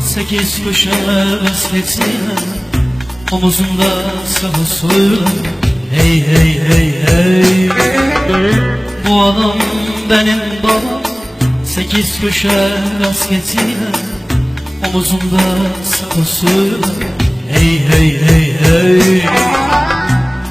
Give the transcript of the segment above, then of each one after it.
Sekiz köşe basketiyle Omuzunda sabah soyla Hey hey hey hey. Bu adam benim babam Sekiz köşe basketiyle Omuzunda sabah soyla Hey hey hey hey.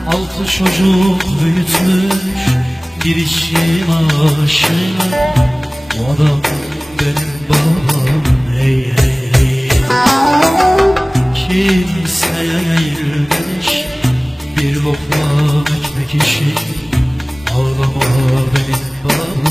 Altı çocuk büyütmüş Bir aşığına Bu adam lokma ekmek işi Ağlama benim babam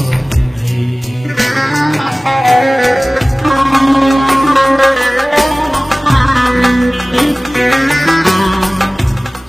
Hey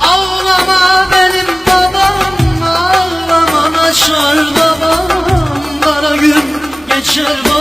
Ağlama benim babam Ağlama açar babam. Kara gün geçer babam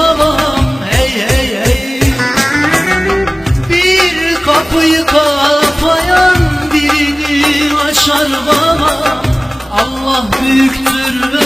Allah büyüktür benim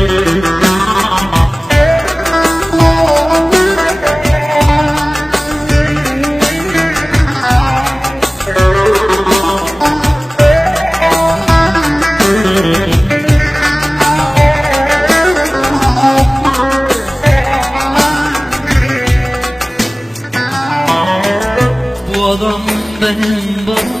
benim babam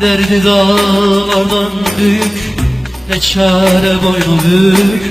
Derdi dağlardan büyük Ne çare boynu bük.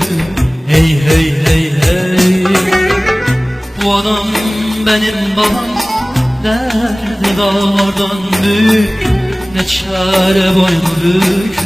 Hey hey hey hey Bu adam benim babam. Derdi dağlardan büyük Ne çare boynu bük.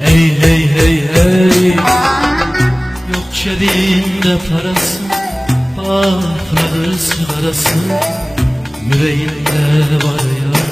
Hey hey hey hey Yok cebinde parası Patladı sigarası Yüreğinde var yarası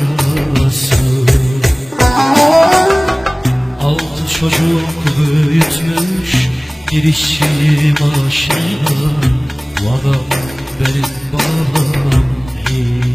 Maaşıyla Bu adam benim Hey.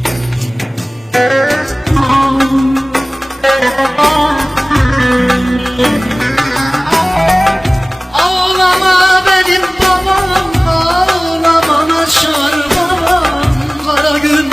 Ağlama benim babam Ağlama açar babam Kara gün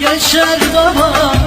geçer babam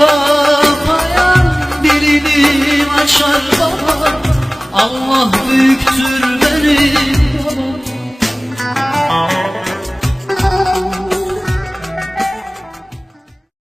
kapayan birini açar babam Allah